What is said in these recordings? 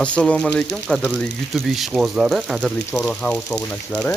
assalomu alaykum qadrli youtube ishqibozlari qadrli chorva house obunachilari.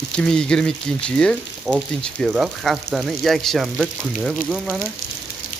2022 yil 6 fevral haftani yakshanba kuni bugun mana.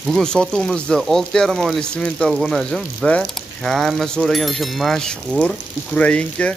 Bugun sotuvimizda 6,5 oylik semental g'unajim va hamma so'ragan o'sha mashhur ukrainka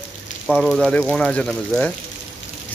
parodali g'unajinimiz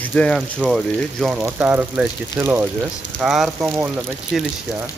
juda ham chiroyli jonivor ta'riflashga til ojiz har tomonlama kelishgan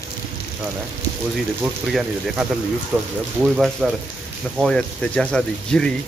mana o'zinglar ko'rib turganinglardek qadrli yurtdoshlar bo'ybastlari nihoyatda jasadi yirik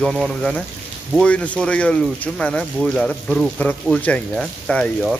jonivorimizni bo'yini so'raganlar uchun mana bo'ylari bir qirq o'lchangan tayyor.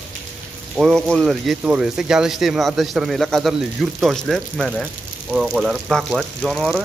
Oyoq qo'llariga e'tibor bersa galshtey bilan adashtirmanglar qadrli yurtdoshlar. Mana oyoq qo'llari baquvvat jonivori.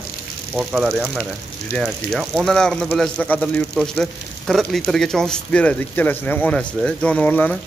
Orqalari ham mana juda yam kelgan. Onalarini bilasizlar qadrli yurtdoshlar. Qirq litrgacha sut beradi. Ikkalasini ham onasi jonivorlarni.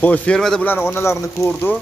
Xo'sh fermada bularni onalarini ko'rdi.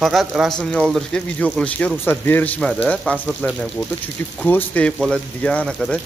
Faqat rasmni oldirishga video qilishga ruxsat berishmadi. Pasportlarni ham ko'rdi. Chunki ko'z tegib qoladi degan anaqada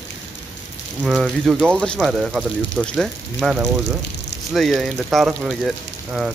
videoga oldirishmadi qadrli yurtdoshlar. Mana o'zi sizlarga endi ta'rifiga e,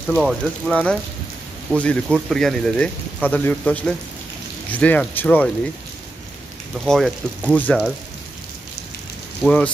til ojiz. Bularni o'zinglar ko'rib turganinglardek qadrli yurtdoshlar judayam chiroyli nihoyatda go'zal.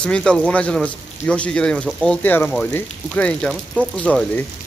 Smental g'unajinimiz yoshiga keladigan bo'lsa olti yarim oylik ukrainkamiz to'qqiz oylik.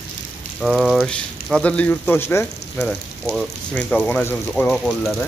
Э, qadrli yurtdoshlar mana semental g'unajimiz oyoq qo'llari.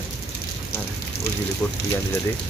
Mana o'zinglar ko'rib turganingizdek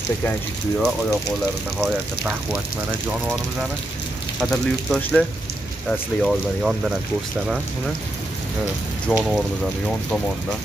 stakanchik va oyoq qo'llari nihoyatda baquvvat. Mana jonivorimizni qadrli yurtdoshlar. Sizlarga hozir mana yondan ham ko'rsataman uni. Jonivorimizni yon tomonidan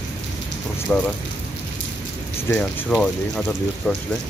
turishlari judayam chiroyli qadrli yurtdoshlar.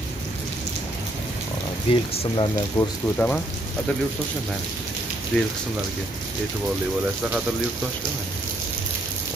Bel qismlarini ham ko'rsatib o'taman. Qadrli yurtdoshlar mana. Bel qismlariga e'tiborli bo'lasizlar qadrli yurtdoshlar. Mana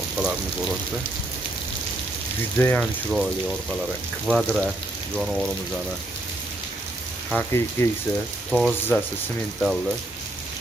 orqalarini ko'ryapsizlar judayam chiroyli orqalari. Kvadrat jonivorimizni. Haqiqiysi tozasi sementalli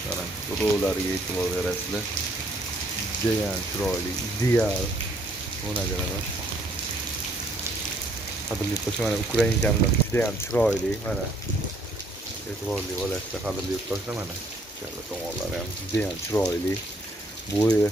mana ro'lariga e'tibor berasizlar. Judayam chiroyli ideal o'rnatiladi qadrli yurtdoshlar mana ukrainkamlar judayam chiroyli. Mana e'tiborli bo'lasizlar qadrli yurtdoshlar mana. Ikkala tomonlari ham judayam chiroyli bo'yi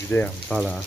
judayam baland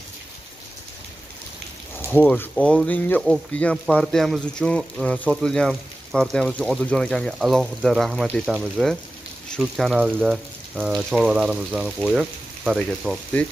xo'sh oldingi olib kelgan partiyamiz uchun sotilgan partiyamiz uchun odiljon akamga alohida rahmat aytamiz shu kanalda e, chorvalarimizni qo'yib baraka topdik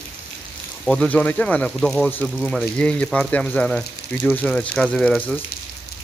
odiljon aka mana xudo xohlasa bugun mana yangi partiyamizni videosini chiqarib berasiz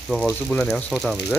xudo xohlasa bularni ham sotamiz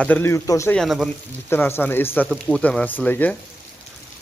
qadrli yurtdoshlar yana bir bitta narsani eslatib o'taman sizlarga.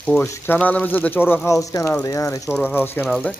Xo'sh kanalimizda chorva house kanalida ya'ni chorva house kanalida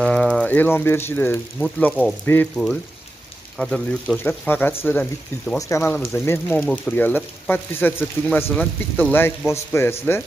uh, e'lon berishingiz mutlaqo bepul qadrli yurtdoshlar. Faqat sizlardan bitta iltimos kanalimizda mehmon bo'lib turganlar подписаться tugmasi bilan bitta layk bosib qo'yasizlar.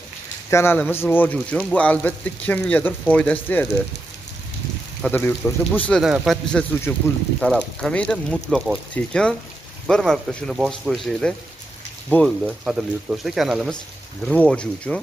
Kanalimiz rivoji uchun bu albatta kimgadir foydasi tegadi qadrli yurtdoshlar bu sizlardan подписаться uchun pul talab qilmaydi mutlaqo tekin. Bir marta shuni bosib qo'ysanglar bo'ldi qadrli yurtdoshlar kanalimiz rivoji uchun.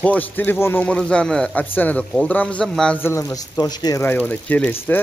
Xo'sh telefon nomerimizni opsiyada qoldiramiz. Manzilimiz toshkent rayoni kelesda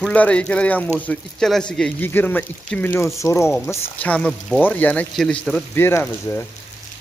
pullariga keladigan bo'lsa ikkalasiga yigirma ikki million so'rovimiz kami bor. Yana kelishtirib beramiz.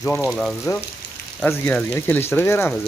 Jonivorlarimizni ozgina ozgina kelishtirib beramiz.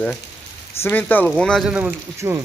Semental g'unajinimiz uchun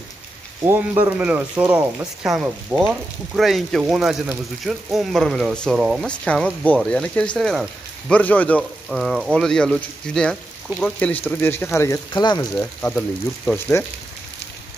11 million so'rovimiz kami bor. Ukrainka o'najinimiz uchun 11 million so'rovimiz kami bor. Yana kelishtirib beramiz bir joyda e, oladiganlar uchun juda yam ko'proq kelishtirib berishga harakat qilamiz e, qadrli yurtdoshlar.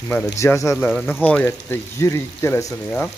Mana jasadlari nihoyatda yirik ikkalasini ham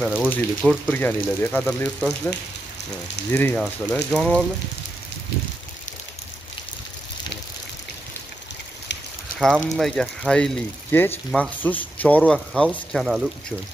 mana o'zinglar ko'rib turganinglardek qadrli yurtdoshlar. Yirik narsalar jonivorlar. Hammaga xayrli kech maxsus chorva house kanali uchun.